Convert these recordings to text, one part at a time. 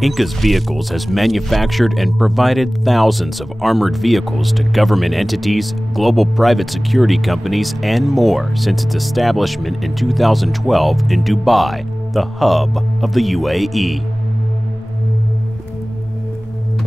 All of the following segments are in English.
Inkas Vehicles has manufactured and provided thousands of armored vehicles to government entities, global private security companies, and more since its establishment in 2012 in Dubai, the hub of the UAE.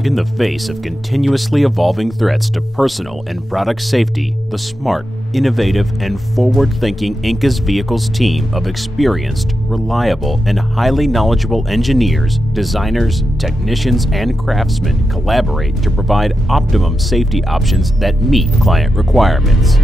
In the face of continuously evolving threats to personal and product safety, the smart, innovative, and forward-thinking Inkas Vehicles team of experienced, reliable, and highly knowledgeable engineers, designers, technicians, and craftsmen collaborate to provide optimum safety options that meet client requirements.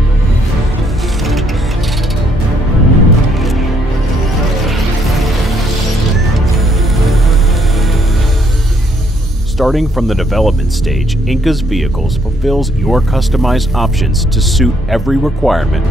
Starting from the development stage, Inkas Vehicles fulfills your customized options to suit every requirement.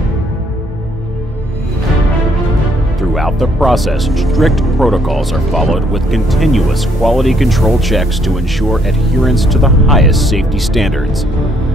Throughout the process, strict protocols are followed with continuous quality control checks to ensure adherence to the highest safety standards.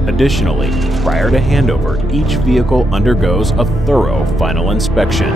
Additionally, prior to handover, each vehicle undergoes a thorough final inspection.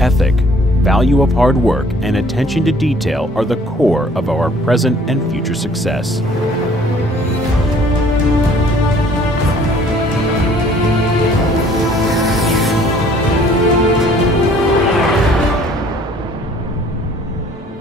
Ethic, value of hard work, and attention to detail are the core of our present and future success.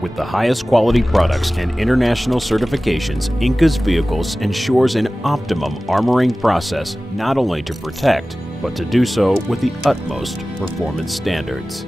With the highest quality products and international certifications, Inkas Vehicles ensures an optimum armoring process not only to protect, but to do so with the utmost performance standards.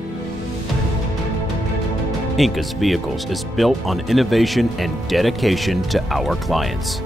Inkas Vehicles is built on innovation and dedication to our clients.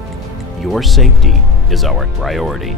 Your safety is our priority.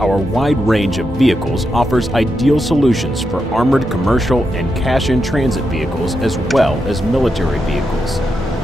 Our wide range of vehicles offers ideal solutions for armored commercial and cash-in-transit vehicles as well as military vehicles,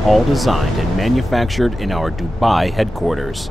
all designed and manufactured in our Dubai headquarters.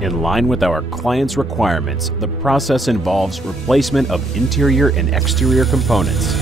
In line with our clients' requirements, the process involves replacement of interior and exterior components,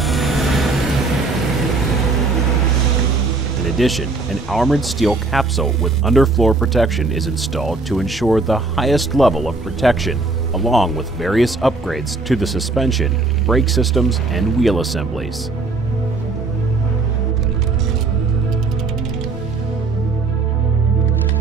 In addition, an armored steel capsule with underfloor protection is installed to ensure the highest level of protection, along with various upgrades to the suspension, brake systems, and wheel assemblies.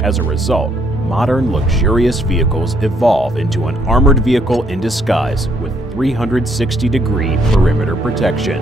As a result, modern luxurious vehicles evolve into an armored vehicle in disguise with 360 degree perimeter protection.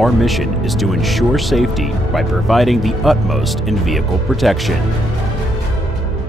Our mission is to ensure safety by providing the utmost in vehicle protection.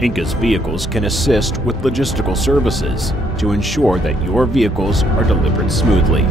Inkas Vehicles can assist with logistical services to ensure that your vehicles are delivered smoothly.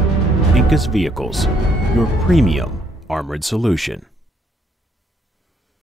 Inkas Vehicles, your premium armored solution.